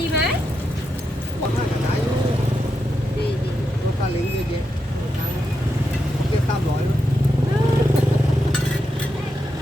ดีไหมว่าห้ากันได้อยู่ดีดีรถซาเล้งเยอะๆรถทางเรียกตามร้อยมั้ย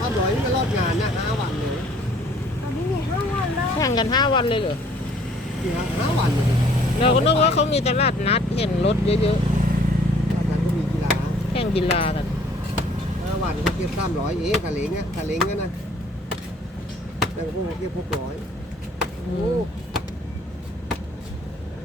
ตามร้อยนี่ก็รอดงานนะห้าวันเลยตอนนี้มีห้าวันแล้วแข่งกันห้าวันเลยเหรอที่ห้าห้าวันเลยเราก็นึกว่าเขามีตลาดนัดเห็นรถเยอะอาจารย์ก็มีกีฬาๆแข่งกีฬากัน ห้าวันเขาเทียบสามร้อยเองซาเล้งอะซาเล้งอะนะแต่พวกเขาเทียบพวกร้อยอืม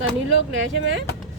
ตอนนี้เลิกแล้วใช่ไหม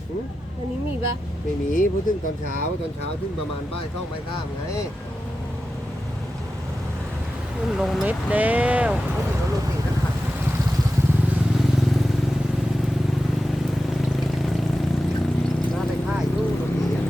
หือตอนนี้มีปะไม่มีพูดถึงตอนเช้าตอนเช้าถึงประมาณบ่ายสองบ่ายสามไงขึ้นลงเม็ดแล้วพูดถึงเขาลงสีสักขัดน่าไปค่ายอยู่ตรงนี้อะ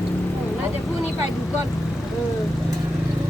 น่าจะพรุ่งนี้ไปดูก่อนเออ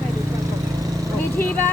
ไปดูก่อนมีที่ปะ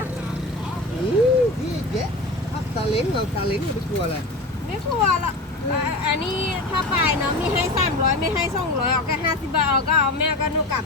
นี่ที่เจ๊ขับซาเล้งเราซาเล้งเราไม่กลัวเลยไม่กลัวหรอก อะอันนี้ถ้าไปเนาะมีให้สามร้อยไม่ให้สองร้อยเอาแค่ห้าสิบบาทเอาก็เอาแม่ก็นุกลับ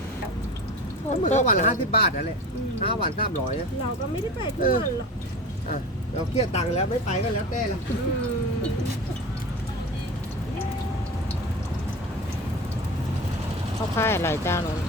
ก็เหมือนกับวันละห้าสิบบาทนั่นแหละห้าวันสามร้อยเราก็ไม่ได้ไปทุกวันหรอกอะเราเครียดตังค์แล้วไม่ไปก็แล้วแต่ละอืมเขาค่ายอะไรเจ้านั้น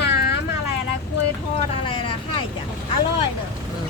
น้ำอะไรอะไรกล้วยทอดอะไรอะไรให้จ้ะอร่อยเนอะ อืม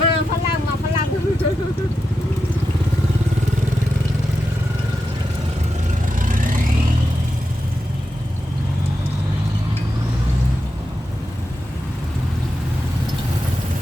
มาฝรั่งมาฝรั่ง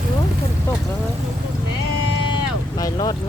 โอ้ยฝนตกแล้วเว้ย หมดแล้ว ไปรอดไหม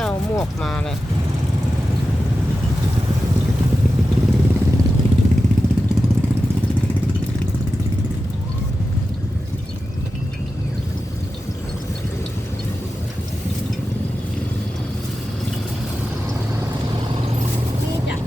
เนี่ยไม่ได้เอาหมวกมาเลย นี่จ้ะ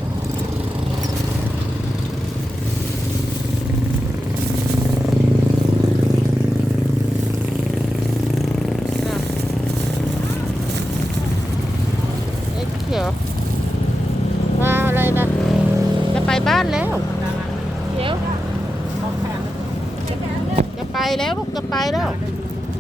อะ เอ๊ะเขียวมาอะไรนะจะไปบ้านแล้วเขียวจะไปแล้วลูกจะไปแล้ว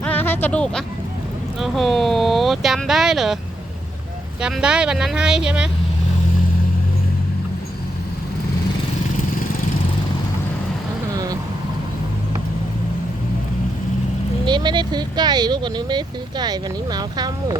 อะให้กระดูกอะโอ้โหจำได้เหรอจำได้วันนั้นให้ใช่ไหมอันนี้ไม่ได้ซื้อไก่ลูกวันนี้ไม่ได้ซื้อไก่วันนี้มาเอาข้าวหมู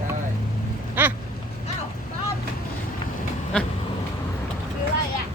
ใช่ อะ อ้าวต้น อะ คืออะไรอะ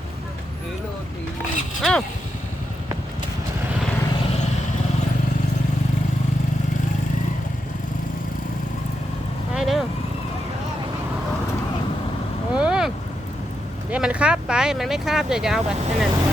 หรือโรตี เอ้าไปเร็วอืมเดี๋ยวมันคาบไป มันไม่คาบเดี๋ยวจะเอาไปนั่นไป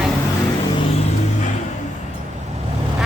ไป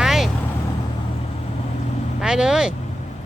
ไปเลย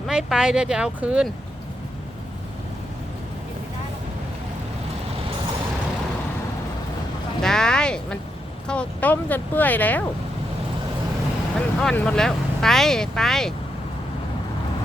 ไม่ไปเดี๋ยวจะเอาคืนได้ มัน เขาต้มจนเปื่อยแล้ว มันอ่อนหมดแล้ว ไปไป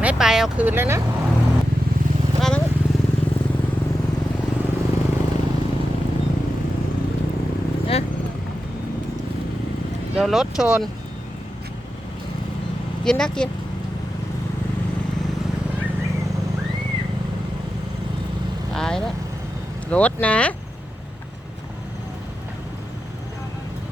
ไม่ไปเอาคืนแล้วนะมาแล้วเดี๋ยวรถชน กินนะกินตายแล้วรถนะ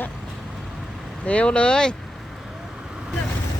แล้วเร็วเลย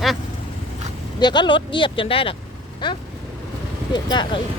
อะเดี๋ยวก็รถเหยียบจนได้หรอกเอ้าเดี๋ยวจะก็อีก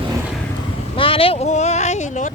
มาเร็วโอ้ยรถ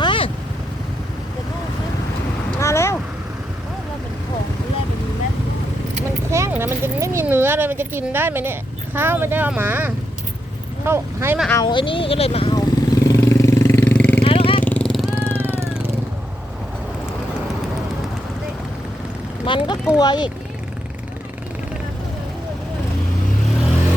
มามาเร็วมันแข็งนะมันจะไม่มีเนื้อเลยมันจะกินได้ไหมเนี่ยข้าวไม่ได้เอามาเขาให้มาเอาไอ้นี่ก็เลยมาเอาลูกอะ มันก็กลัวอีก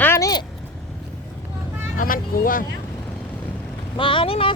อ่านี่เอามันกลัว มาเอานี่มา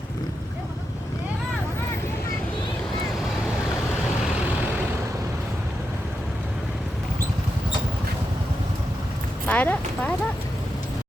ไปแล้วไปแล้ว